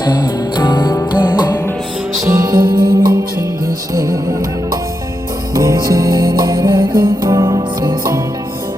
참 그때 시간이 멈춘 듯이 이제 나라 그곳에서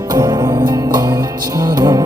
걸어온 것처럼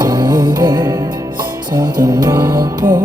가을에 서둘러고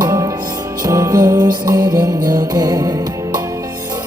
조겨울 새벽녘에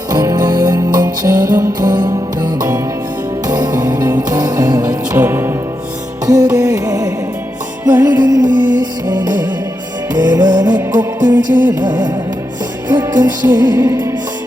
반가운 눈처럼 그 꼭 들지만 가끔씩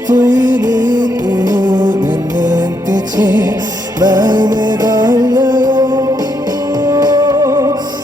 보이는 우울한 눈빛이 마음에 걸려요.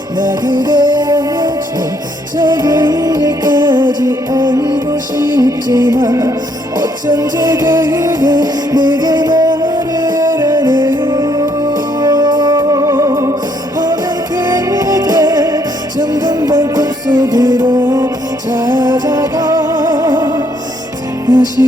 나 그대 아주 작은 일까지 알고 싶지만 어쩐지 그게 내게 말을 안 해요. 어느 그대 잠든 밤 꿈속으로 찾아가 다시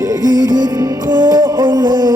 얘기 듣고 올래요.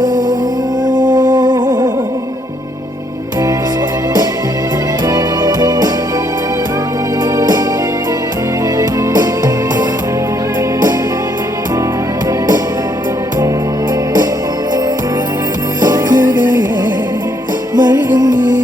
그대의 맑은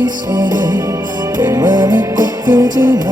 미소는 내 맘에 꼭 들지만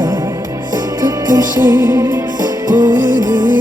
가끔씩 보이는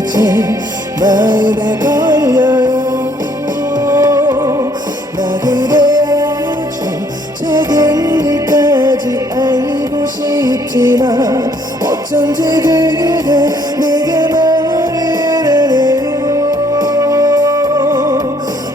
눈빛이 마음에 걸려요. 나 그대 아주 작은 일까지 알고 싶지만 어쩐지 그대 내게 말을 안 해요.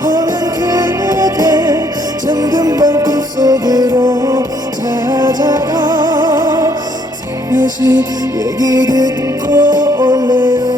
어느 그대 잠든 밤 꿈속으로 찾아가. 살며시 얘기 듣고 올래요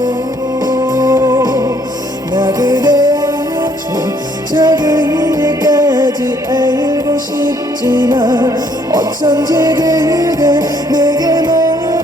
어쩐지 그대 내게 말을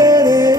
안 해요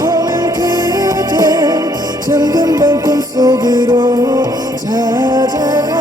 오늘 그대 잠든 밤 꿈속으로 찾아가.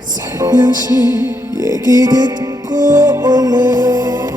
살며시 얘기 듣고 올래요